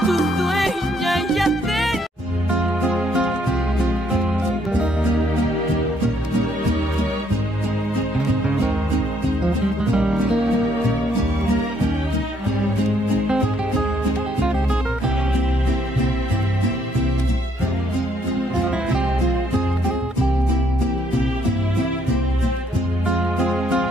tu dueña y